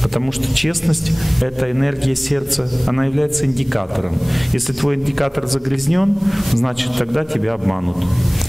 Потому что честность — это энергия сердца, она является индикатором. Если твой индикатор загрязнен, значит тогда тебя обманут.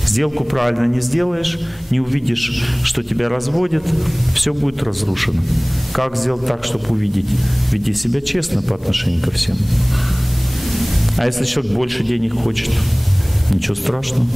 Сделку правильно не сделаешь, не увидишь, что тебя разводят, все будет разрушено. Как сделать так, чтобы увидеть? Веди себя честно по отношению ко всем. А если человек больше денег хочет, ничего страшного.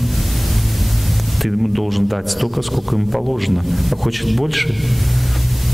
Ты ему должен дать столько, сколько ему положено. А хочет больше,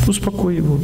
успокой его.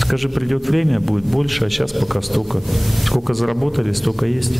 Скажи, придет время, будет больше, а сейчас пока столько. Сколько заработали, столько есть.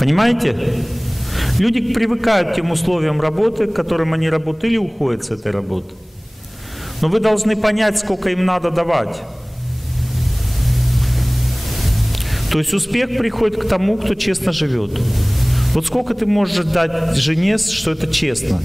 Понимаете? Люди привыкают к тем условиям работы, к которым они работали, и уходят с этой работы. Но вы должны понять, сколько им надо давать. То есть успех приходит к тому, кто честно живет. Вот сколько ты можешь дать жене, что это честно?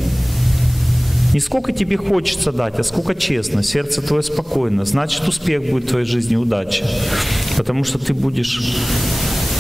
Не сколько тебе хочется дать, а сколько честно. Сердце твое спокойно. Значит, успех будет в твоей жизни, удача. Потому что ты будешь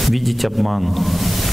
видеть обман.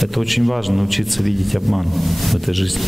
Это очень важно, научиться видеть обман в этой жизни.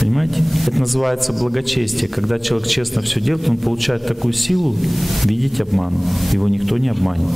Понимаете? Это называется благочестие. Когда человек честно все делает, он получает такую силу видеть обман. Его никто не обманет.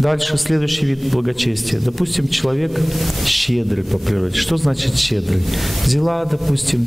Дальше следующий вид благочестия. Допустим, человек щедрый по природе. Что значит щедрый? Взяла, допустим,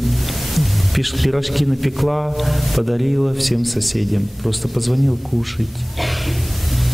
пирожки напекла, подарила всем соседям. Просто позвонил кушать.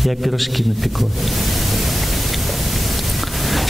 Я пирожки напекла.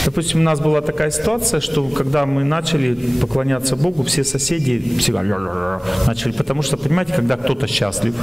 Допустим, у нас была такая ситуация, что когда мы начали поклоняться Богу, все соседи всегда начали, потому что, понимаете, когда кто-то счастлив,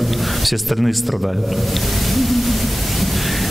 все остальные страдают.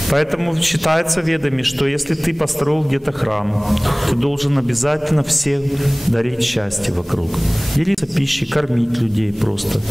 Поэтому считается ведами, что если ты построил где-то храм, ты должен обязательно всем дарить счастье вокруг. Делиться пищей, кормить людей просто,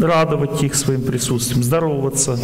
радовать их своим присутствием, здороваться.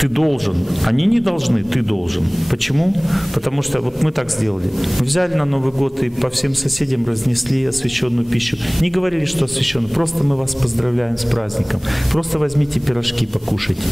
Ты должен. Они не должны, ты должен. Почему? Потому что вот мы так сделали. Мы взяли на Новый год и по всем соседям разнесли освященную пищу. Не говорили, что освященную, просто мы вас поздравляем с праздником. Просто возьмите пирожки, покушайте.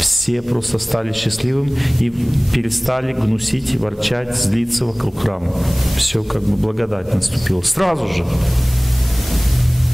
Все просто стали счастливым и перестали гнусить, ворчать, злиться вокруг храма. Все как бы благодать наступила. Сразу же.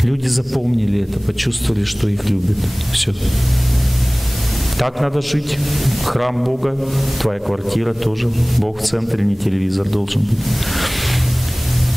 Люди запомнили это, почувствовали, что их любят. Все. Так надо жить. Храм Бога, твоя квартира тоже. Бог в центре, не телевизор должен быть.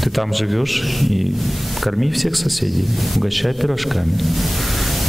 Ты там живешь и корми всех соседей, угощай пирожками.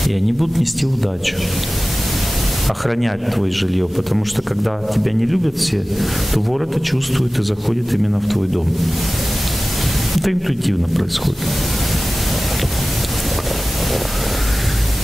И они будут нести удачу охранять твое жилье, потому что когда тебя не любят все, то вор это чувствует и заходит именно в твой дом. Это интуитивно происходит.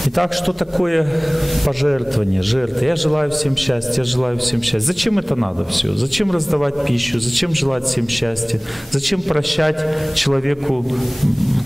Итак, что такое пожертвование, жертва? Я желаю всем счастья, я желаю всем счастья. Зачем это надо все? Зачем раздавать пищу? Зачем желать всем счастья? Зачем прощать человеку,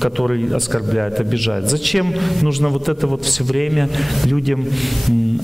который оскорбляет, обижает? Зачем нужно вот это вот все время людям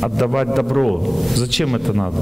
отдавать добро? Зачем это надо?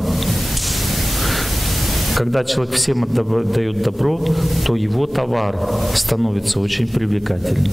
Когда человек всем отдает добро, то его товар становится очень привлекательным.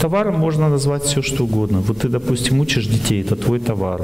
Товаром можно назвать все, что угодно. Вот ты, допустим, учишь детей, это твой товар.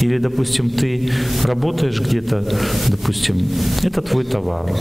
Или, допустим, ты работаешь где-то, допустим, это твой товар.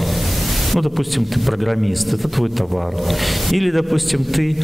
Ну, допустим, ты программист, это твой товар. Или, допустим, ты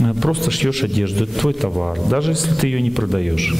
э, просто шьешь одежду, это твой товар, даже если ты ее не продаешь.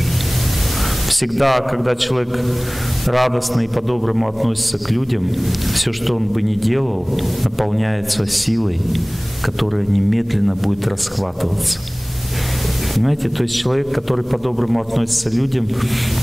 Всегда, когда человек радостно и по-доброму относится к людям, все, что он бы ни делал, наполняется силой, которая немедленно будет расхватываться. Понимаете, то есть человек, который по-доброму относится к людям,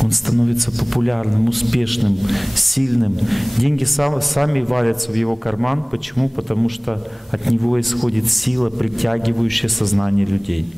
он становится популярным, успешным, сильным. Деньги сам, сами валятся в его карман. Почему? Потому что от него исходит сила, притягивающая сознание людей.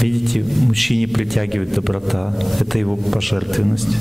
Видите, мужчине притягивает доброта, это его пожертвенность.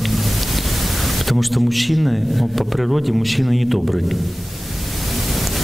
Потому что мужчина, он по природе мужчина не добрый.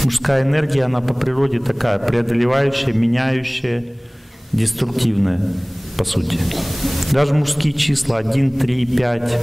Мужская энергия, она по природе такая, преодолевающая, меняющая, деструктивная, по сути. Даже мужские числа 1, 3, 5.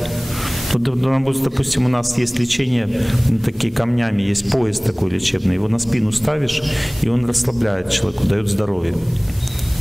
Тут, допустим, у нас есть лечение такие камнями, есть пояс такой лечебный, его на спину ставишь, и он расслабляет человеку, дает здоровье.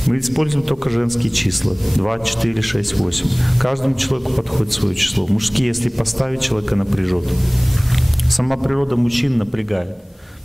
Мы используем только женские числа. 2, 4, 6, 8. Каждому человеку подходит свое число. Мужские, если поставить, человека напряжет. Сама природа мужчин напрягает.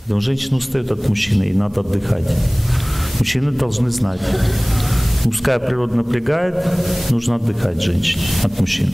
Поэтому женщина устает от мужчины, и надо отдыхать. Мужчины должны знать. Мужская природа напрягает, нужно отдыхать женщине от мужчин.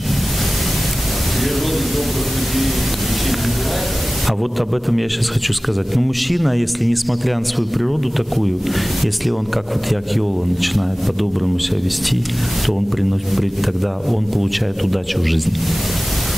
А вот об этом я сейчас хочу сказать. Ну, мужчина, если несмотря на свою природу такую, если он, как вот як Йола, начинает по-доброму себя вести, то он приносит, тогда он получает удачу в жизни.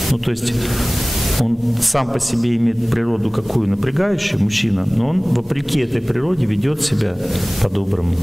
Ну, то есть он сам по себе имеет природу какую напрягающую, мужчина, но он вопреки этой природе ведет себя по-доброму.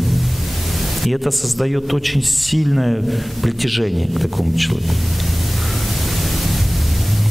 И это создает очень сильное притяжение к такому человеку.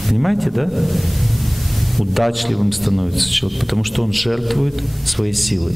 Понимаете, да? удачливым становится человек, потому что он жертвует своей силой.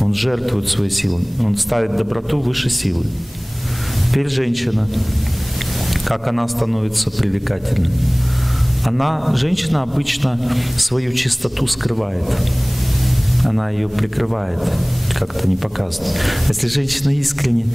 Он жертвует своей силой. Он ставит доброту выше силы. Теперь женщина, как она становится привлекательной? Она, женщина обычно свою чистоту скрывает. Она ее прикрывает, как-то не показывает. Если женщина искренне,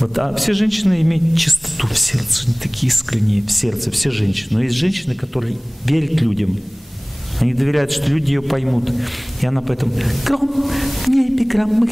вот, а все женщины имеют чистоту в сердце, они такие искренние в сердце, все женщины. Но есть женщины, которые верят людям, они доверяют, что люди ее поймут. И она поэтому гром, эпиграмм, мы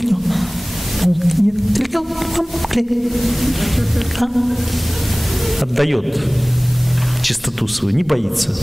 Отдает чистоту свою, не боится.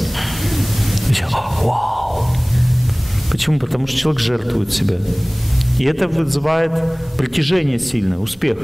Вау! Почему? Потому что человек жертвует себя. И это вызывает притяжение сильное, успех.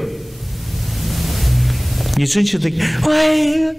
Есть женщины такие, ой,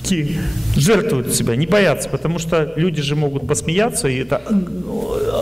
такие жертвуют себя, не боятся, потому что люди же могут посмеяться, и это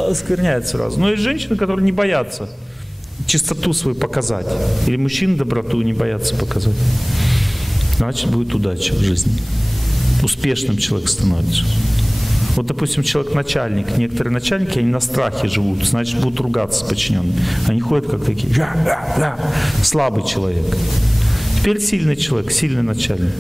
оскверняет сразу. Но есть женщины, которые не боятся чистоту свою показать. Или мужчины доброту не боятся показать. Значит, будет удача в жизни. Успешным человек становится. Вот, допустим, человек начальник, некоторые начальники, они на страхе живут, значит, будут ругаться с подчиненными. Они ходят как такие, я, я, я. слабый человек. Теперь сильный человек, сильный начальник.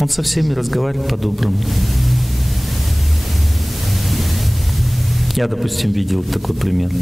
Он со всеми разговаривает по-доброму. Я, допустим, видел такой пример.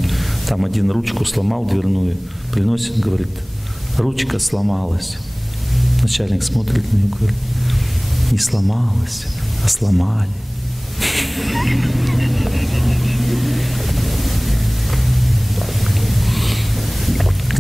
Там один ручку сломал дверную, приносит, говорит, ручка сломалась. Начальник смотрит на него, говорит, не сломалась, а сломали.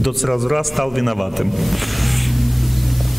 Тот сразу раз стал виноватым.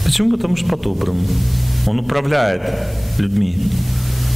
Почему? Потому что по-доброму. Он управляет людьми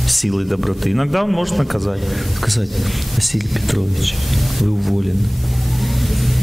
силой доброты. Иногда он может наказать, сказать, Василий Петрович, вы уволены.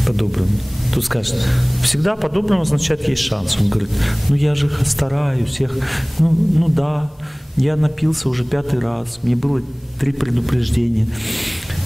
По-доброму. Тут скажет, всегда по-доброму означает есть шанс. Он говорит, ну я же стараюсь, я, ну, ну да, я напился уже пятый раз, мне было три предупреждения.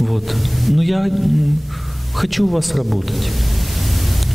Вот. Но я хочу у вас работать.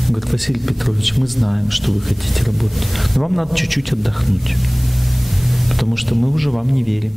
Он говорит, Василий Петрович, мы знаем, что вы хотите работать, но вам надо чуть-чуть отдохнуть, потому что мы уже вам не верим.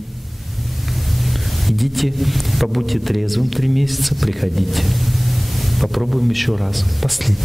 Идите, побудьте трезвым три месяца, приходите. Попробуем еще раз, последний.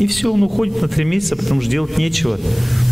И все, он уходит на три месяца, потому что делать нечего.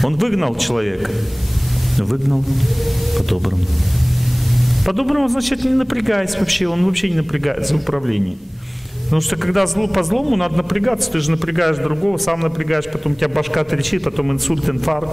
Он выгнал человека. Выгнал по-доброму. По-доброму означает не напрягаясь вообще, он вообще не напрягается в управлении. Потому что когда зло по злому, надо напрягаться. Ты же напрягаешь другого, сам напрягаешь, потом у тебя башка трещит, потом инсульт, инфаркт.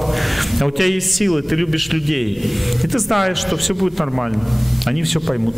А у тебя есть силы, ты любишь людей. И ты знаешь, что все будет нормально. Они все поймут.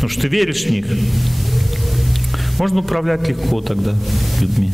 Потому что ты веришь в них. Можно управлять легко тогда людьми.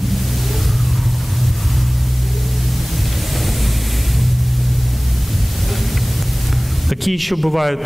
Какие еще бывают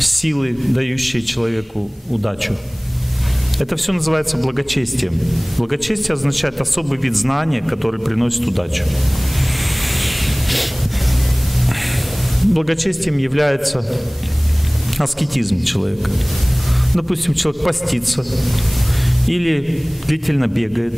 силы, дающие человеку удачу? Это все называется благочестием. Благочестие означает особый вид знания, который приносит удачу. Благочестием является аскетизм человека. Допустим, человек постится, или длительно бегает,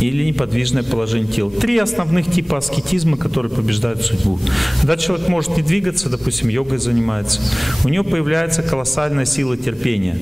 или неподвижное положение тела. Три основных типа аскетизма, которые побеждают судьбу. Когда человек может не двигаться, допустим, йогой занимается, у него появляется колоссальная сила терпения.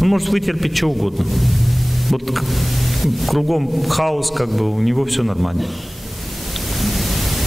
Он может вытерпеть что угодно. Вот кругом хаос, как бы у него все нормально.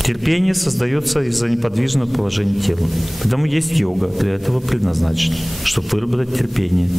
Терпение создается из-за неподвижного положения тела. Поэтому есть йога, для этого предназначена, чтобы выработать терпение.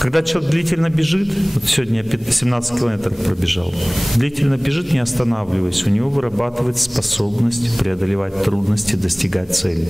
Когда человек длительно бежит, вот сегодня я 17 километров пробежал, длительно бежит, не останавливаясь, у него вырабатывается способность преодолевать трудности, достигать цели.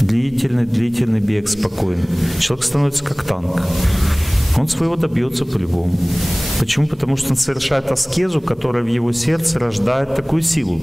Длительный, длительный бег, спокойный. Человек становится как танк. Он своего добьется по-любому. Почему? Потому что он совершает аскезу, которая в его сердце рождает такую силу.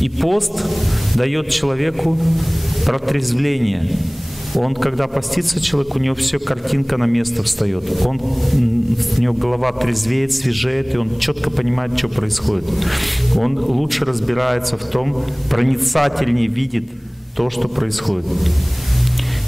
И пост дает человеку протрезвление, он, когда постится человек, у него все картинка на место встает. Он, у него голова трезвеет, свежеет, и он четко понимает, что происходит. Он лучше разбирается в том, проницательнее видит то, что происходит.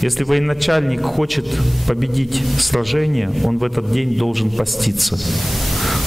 Если военачальник хочет победить сражение, он в этот день должен поститься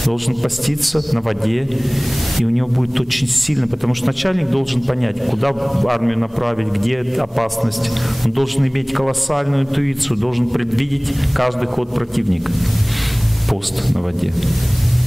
должен поститься на воде, и у него будет очень сильно, потому что начальник должен понять, куда армию направить, где опасность. Он должен иметь колоссальную интуицию, должен предвидеть каждый ход противника. Пост на воде.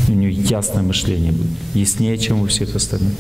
У него ясное мышление будет, яснее, чем у всех остальных.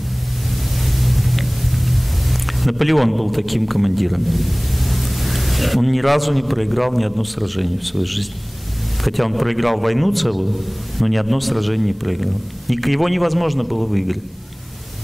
Наполеон был таким командиром. Он ни разу не проиграл ни одно сражение в своей жизни. Хотя он проиграл войну целую, но ни одно сражение не проиграл. Его невозможно было выиграть.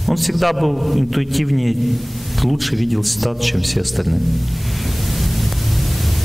Он всегда был интуитивнее, лучше видел ситуацию, чем все остальные.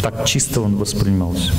Так чисто он воспринимался.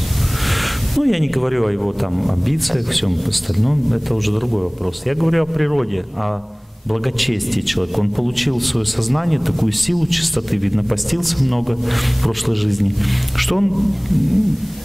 Ну, я не говорю о его там амбициях, всем остальном, это уже другой вопрос. Я говорю о природе, о благочестии человека. Он получил свое сознание такую силу чистоты, видно, постился много в прошлой жизни, что он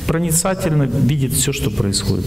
проницательно видит все, что происходит,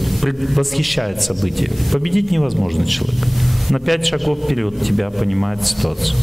восхищает события. Победить невозможно человека. На пять шагов вперед тебя понимает ситуацию.